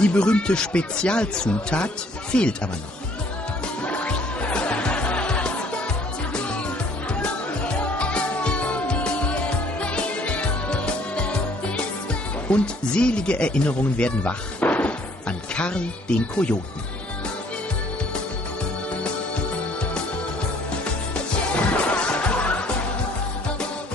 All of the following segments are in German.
Die berühmte Spezialzutat fehlt aber noch. Und selige Erinnerungen werden wach an Karl den Kojoten.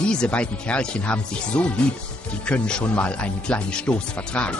Diese beiden Kerlchen haben sich so lieb, die können schon mal einen kleinen Stoß vertragen.